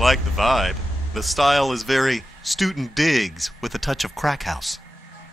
I like the vibe. The style is very student digs with a touch of crack house.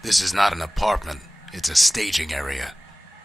This is not an apartment, it's a staging area.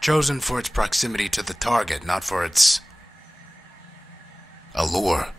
Chosen for its proximity to the target, not for its. allure.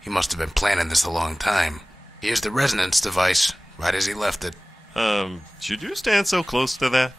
He must have been planning this a long time. Here's the resonance device, right as he left it. Um, should you stand so close to that?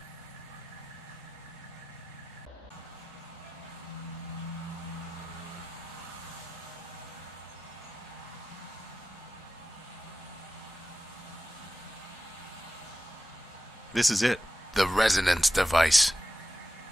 This is it. The resonance device.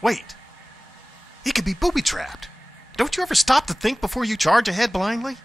Wait. He could be booby trapped. Don't you ever stop to think before you charge ahead blindly?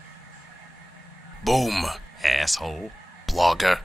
Boom. Asshole. Blogger.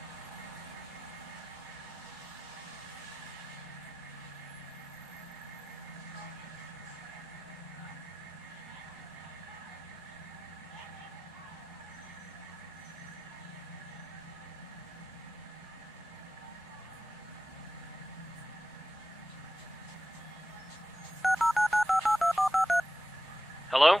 Hello?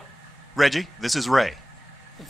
Reggie, this is Ray.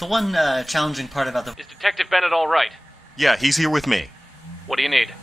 The one uh, challenging part about the. Is Detective Bennett all right? Yeah, he's here with me. What do you need?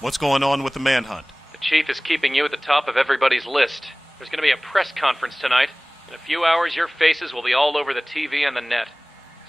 What's going on with the manhunt? The chief is keeping you at the top of everybody's list. There's going to be a press conference tonight. In a few hours, your faces will be all over the TV and the net.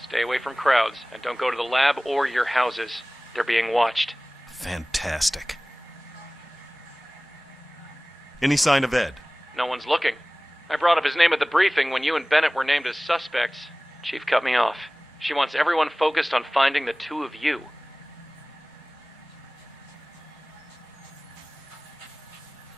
Stay away from crowds, and don't go to the lab or your houses. They're being watched. Fantastic. Any sign of Ed? No one's looking. I brought up his name at the briefing when you and Bennett were named as suspects. Chief cut me off. She wants everyone focused on finding the two of you.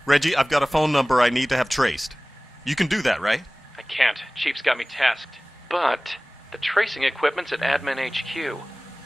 Reggie, I've got a phone number I need to have traced. You can do that, right? I can't. Chief's got me tasked. But the tracing equipment's at Admin HQ.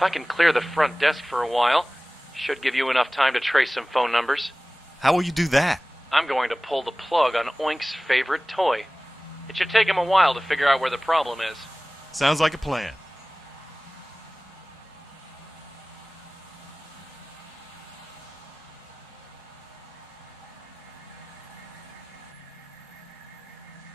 If I can clear the front desk for a while, should give you enough time to trace some phone numbers. How will you do that? I'm going to pull the plug on Oink's favorite toy. It should take him a while to figure out where the problem is. Sounds like a plan.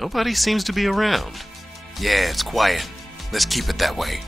Nobody seems to be around. Yeah, it's quiet. Let's keep it that way.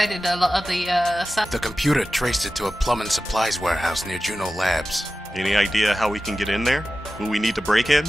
Cited a lot of the uh, The computer traced it to a plumbing supplies warehouse near Juno Labs. Any idea how we can get in there? Who we need to break in?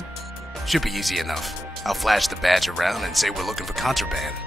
Should be easy enough. I'll flash the badge around and say we're looking for contraband.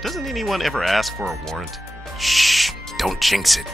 Doesn't anyone ever ask for a warrant? Shh, don't jinx it.